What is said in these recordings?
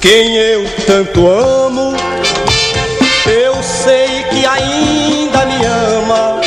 Quem eu tanto amo, eu sei que ainda me ama.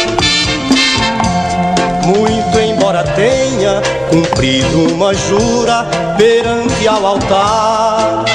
Muito embora tenha cumprido uma jura perante ao altar.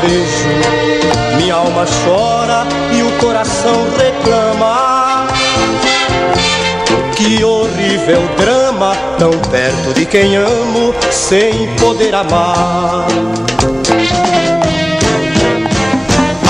Vejo, minha alma chora e o coração reclama. Que horrível drama, tão perto de quem amo, sem poder amar.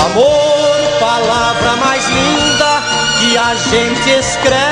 Amor, palavra mais linda que a gente escreve.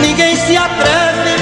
Ninguém se atreve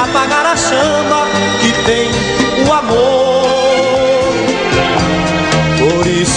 a apagar a chama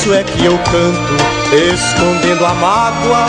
isso é que eu canto, escondendo a mágoa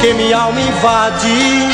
que minha alma invade.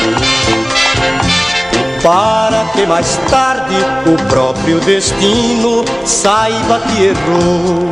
Para que mais tarde o próprio destino saiba que errou.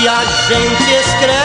Que a gente escreve.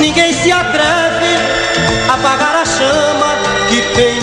Ninguém se atreve a apagar a chama que tem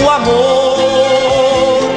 o amor.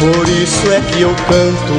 Por isso é que eu canto,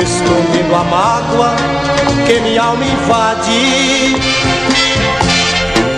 escondendo a mágoa que minha alma invade.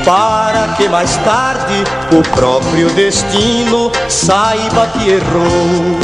Para que mais tarde o próprio destino saiba que errou.